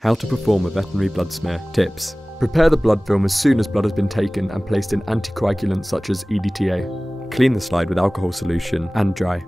How to perform a veterinary blood smear. Tips. Prepare the blood film as soon as blood has been taken and placed in anticoagulants such as EDTA. Clean the slide with alcohol solution and dry.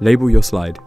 Label your slide.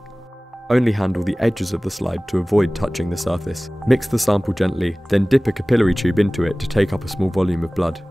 Only handle the edges of the slide to avoid touching the surface. Mix the sample gently, then dip a capillary tube into it to take up a small volume of blood.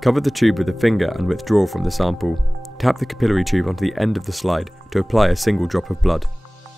Cover the tube with a finger and withdraw from the sample. Tap the capillary tube onto the end of the slide to apply a single drop of blood.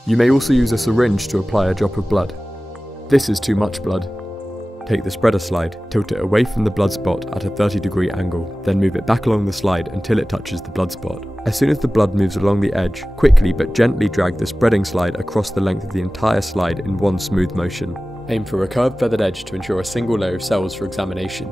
You may also use a syringe to apply a drop of blood. This is too much blood. Take the spreader slide, tilt it away from the blood spot at a 30 degree angle, then move it back along the slide until it touches the blood spot. As soon as the blood moves along the edge, quickly but gently drag the spreading slide across the length of the entire slide in one smooth motion. Aim for a curved feathered edge to ensure a single layer of cells for examination.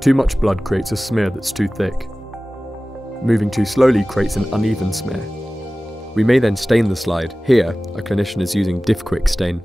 Too much blood creates a smear that's too thick. Moving too slowly creates an uneven smear. We may then stain the slide. Here, a clinician is using Diff-Quik stain.